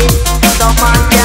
你到吗？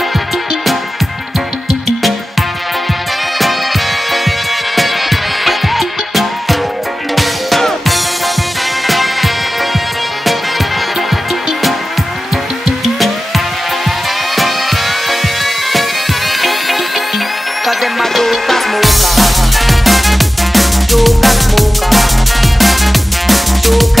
штука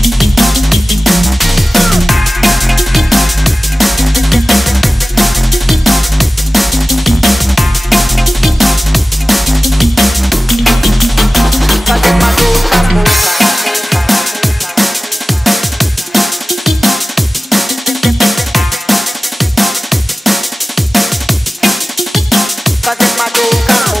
come.